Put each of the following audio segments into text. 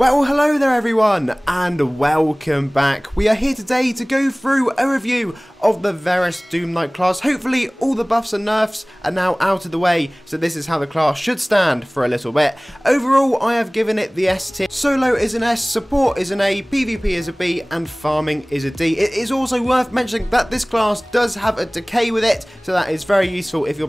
Well, hello there everyone, and welcome back. We are here today to go through a review of the Verus Doom Knight class. Hopefully all the buffs and nerfs are now out of the way, so this is how the class should stand for a little bit. Overall, I have given it the S tier. Solo is an S, support is an A, PvP is a B, and farming is a D. It is also worth mentioning that this class does have a decay with it, so that is very useful if you're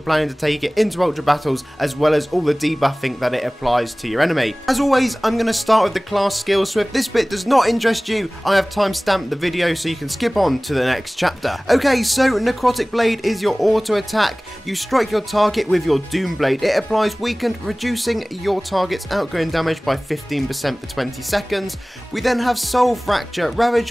planning to take it into Ultra Battles, as well as all the debuffing that it applies to your enemy. As always, I'm going to start with the class skill, so if this bit does not interest you, I have time stamped the video so you can skip on to the next chapter. Okay, so Necrotic Blade is your auto attack. You strike your target with your Doom Blade. It applies weakened, reducing your target's outgoing damage by 15% for 20 seconds. We then have Soul Fracture. Ravage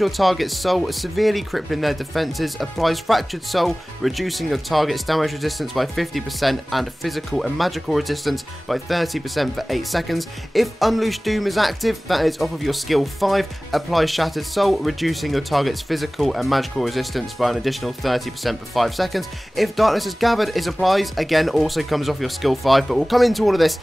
your target's soul, severely crippling their defenses. Applies Fractured Soul, reducing your target's damage resistance by 50% and physical and magical resistance by 30% for 8 seconds. If Unleashed Doom is active, that is off of your skill 5. Apply Shattered Soul, reducing your target's physical and magical resistance by an additional 30% for 5 seconds. If Darkness is Gathered is applies, again also comes off your skill 5, but we'll come into all of this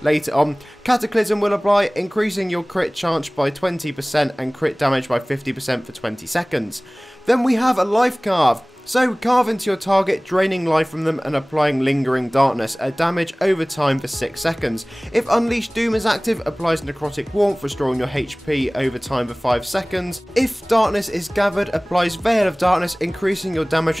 later on. Cataclysm will apply, increasing your crit chance by 20% and crit damage by 50% for 20 seconds. Then we have a Life Carve. So carve into your target, draining life from them and applying Lingering Darkness, a damage over time for 6 seconds. If Unleashed Doom is active, applies Necrotic Warmth, restoring your HP over time for 5 seconds. If Darkness is gathered, applies Veil of Darkness, increasing your damage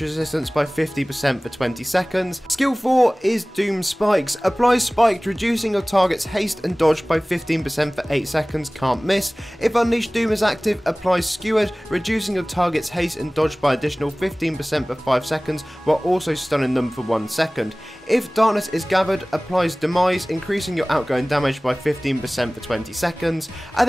resistance by 50% for 20 seconds. Skill 4 is Doom Spikes, applies Spiked, reducing your target's haste and dodge by 15% for 8 seconds, can't miss. If Unleashed Doom is active, applies Skewered, reducing your target's haste and dodge by additional 15% for 5 seconds while also stunning them for 1 second. If Darkness is gathered, applies Demise, increasing your outgoing damage by 15% for 20 seconds. And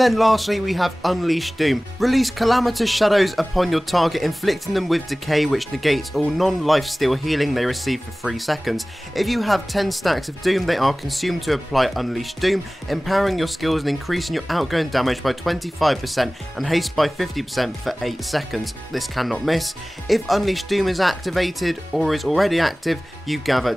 then lastly we have Unleash Doom. Release Calamitous Shadows upon your target, inflicting them with Decay which negates all non-life steal healing they receive for 3 seconds. If you have 10 stacks of Doom, they are consumed to apply Unleash Doom, empowering your skills and increasing your outgoing damage by 25% and haste by 50% for 8 seconds. This cannot miss. If Unleash Doom Doom is activated or is already active, you gather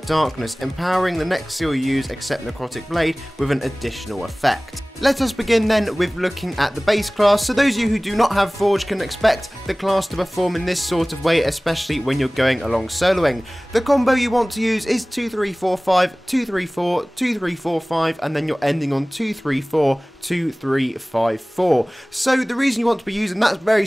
Darkness, empowering the next skill you use except Necrotic Blade with an additional effect. Let us begin then with looking at the base class. So those of you who do not have Forge can expect the class to perform in this sort of way, especially when you're going along soloing. The combo you want to use is 2345, 234, 2345, and then you're ending on 234, 2354. So the reason you want to be using that very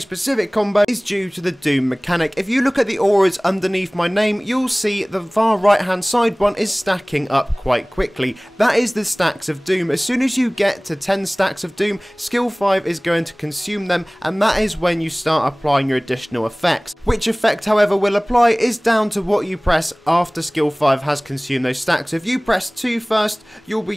specific combo is due to the Doom mechanic. If you look at the auras underneath my name, you'll see the far right hand side one is stacking up quite quickly. That is the stacks of Doom. As soon as you get to 10 stacks of Doom, skill 5 is going to consume them and that is when you start applying your additional effects. Which effect however will apply is down to what you press after skill 5 has consumed those stacks. If you press 2 first, you'll be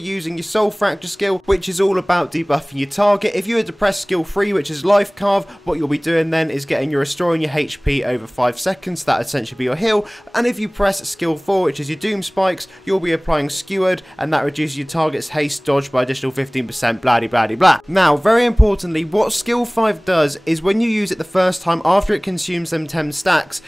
using your Soul Fracture skill which is all about debuffing your target. If you were to press skill 3 which is Life Carve, what you'll be doing then is getting your restoring your HP over 5 seconds, that essentially be your heal. And if you press skill 4 which is your Doom Spikes, you'll be applying Skewered and that reduces your target's haste dodge by additional 15% blah blah blah. Now, very importantly, what skill 5 does is when you use it the first time after it consumes them 10 stacks,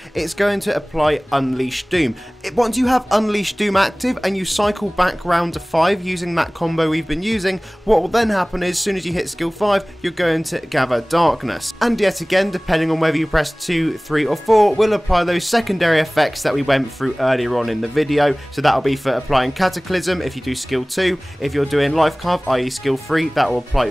it's going to apply Unleash Doom. It, once you have Unleash Doom active and you cycle back round to 5 using that combo we've been using, what will then happen is as soon as you hit skill 5, you're going to gather Darkness. And yet again, depending on whether you press 2, 3 or 4, we'll apply those secondary effects that we went through earlier on in the video. So that'll be for applying Cataclysm if you do skill 2, if you're doing Life Carve, i.e. skill 3, that will apply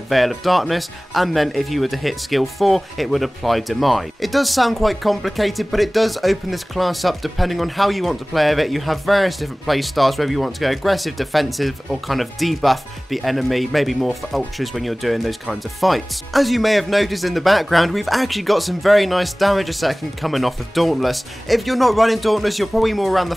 Veil of Darkness, and then if you were to hit skill 4, it would apply Demise. It does sound quite complicated, but it does open this class up depending on how you want to play with it. You have various different play styles, whether you want to go aggressive, defensive, or kind of debuff the enemy, maybe more for ultras when you're doing those kinds of fights. As you may have noticed in the background, we've actually got some very nice damage a second coming off of Dauntless. If you're not running Dauntless, you're probably more around the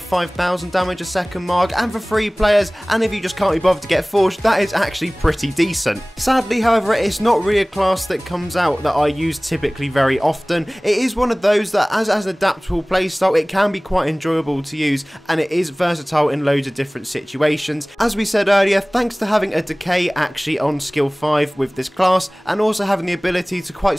5,000 damage a second mark, and for free players, and if you just can't be bothered to get Forged, that is actually pretty decent. Sadly, however, it's not really a class that comes out that I use typically very often. It is one of those that, as, as an adaptable playstyle, it can be quite enjoyable to use, and it is versatile in loads of different situations. As we said earlier, thanks to having a decay actually on skill skill 5 with this class, and also having the ability to quite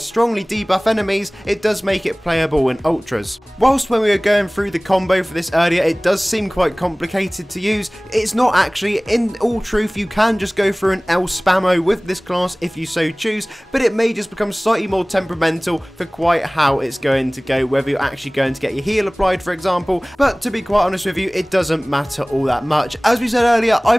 strongly debuff enemies, it does make it playable in Ultras. Whilst when we were going through the combo for this earlier, it does seem quite complicated to use, it's not actually. In all truth, you can just go through an L spammo with this class if you so choose, but it may just become slightly more temperamental for quite how it's going to go, whether you're actually going to get your heal applied, for example, but to be quite honest with you, it doesn't matter all that much. As we said earlier, I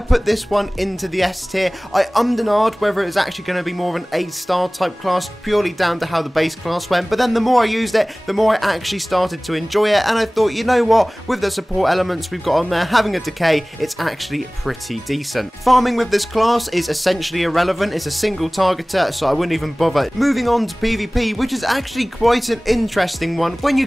put this one into the S tier. I and ahed it's actually going to be more of an A star type class, purely down to how the base class went, but then the more I used it, the more I actually started to enjoy it, and I thought, you know what, with the support elements we've got on there, having a decay, it's actually pretty decent. Farming with this class is essentially irrelevant, it's a single targeter, so I wouldn't even bother. Moving on to PvP, which is actually quite an interesting one. When you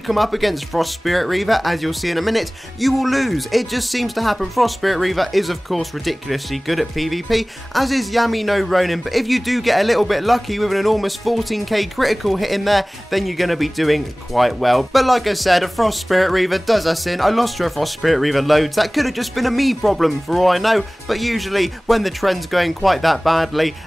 come up against Frost Spirit Reaver, as you'll see in a minute, you will lose. It just seems to happen. Frost Spirit Reaver is of course ridiculously good at PvP, as is Yami no Ronin, but if you do get a little bit lucky with an enormous 14k critical hit in there, then you're going to be doing quite well. But like I said, a Frost Spirit Reaver does us in. I lost to a Frost Spirit Reaver loads. That could have just been a me problem for all I know, but usually when the trend's going quite that badly,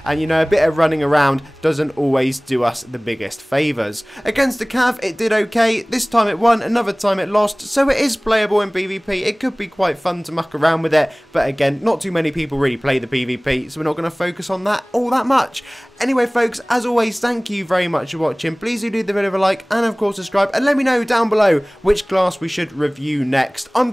and you know, a bit of running around doesn't always do us the biggest favours. Against the Cav, it did okay. This time it won, another time it lost, so it is playable in PvP. It could be quite fun to muck around with it, but again, not too many people really play the PvP, so we're not going to focus on that all that much. Anyway, folks, as always, thank you very much for watching. Please do leave the video a like and, of course, subscribe. And let me know down below which class we should review next. I'm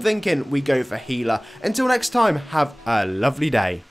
thinking we go for Healer. Until next time, have a lovely day.